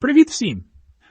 Привіт всім!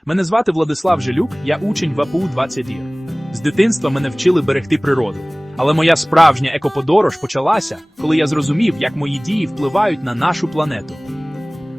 Мене звати Владислав Жилюк, я учень в АПУ 20 ір. З дитинства мене вчили берегти природу. Але моя справжня екоподорож почалася, коли я зрозумів, як мої дії впливають на нашу планету.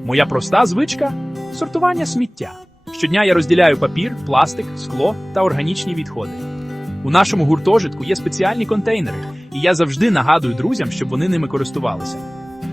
Моя проста звичка сортування сміття. Щодня я розділяю папір, пластик, скло та органічні відходи. У нашому гуртожитку є спеціальні контейнери, і я завжди нагадую друзям, щоб вони ними користувалися.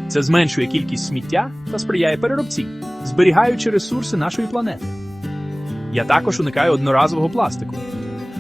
Це зменшує кількість сміття та сприяє переробці, зберігаючи ресурси нашої планети. Я також уникаю одноразового пластику.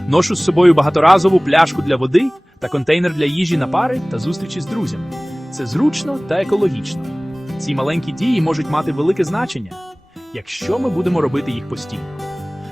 Ношу з собою багаторазову пляшку для води та контейнер для їжі на пари та зустрічі з друзями. Це зручно та екологічно. Ці маленькі дії можуть мати велике значення, якщо ми будемо робити їх постійно.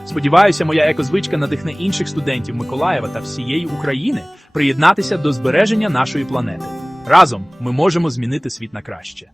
Сподіваюся, моя екозвичка надихне інших студентів Миколаєва та всієї України приєднатися до збереження нашої планети. Разом ми можемо змінити світ на краще.